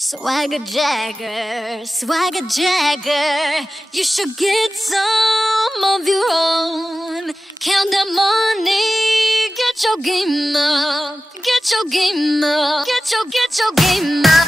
Swagger Jagger, Swagger Jagger, you should get some of your own. Count the money, get your game up, get your game up, get your, get your game up.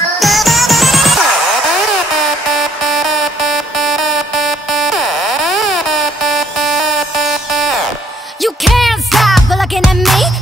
You can't stop looking at me,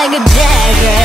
like a dagger.